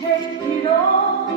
Take it all,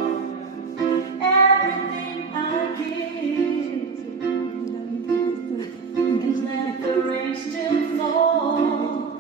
everything I give. Let the rain still fall.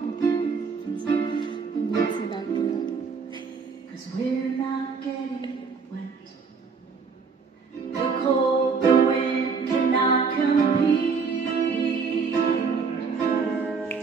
Cause we're not getting wet. The cold, the wind cannot compete.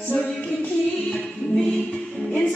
So you can keep me in.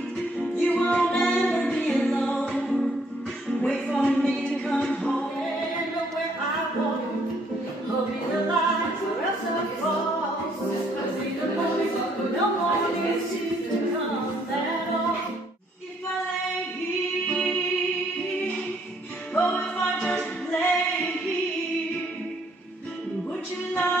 would you love?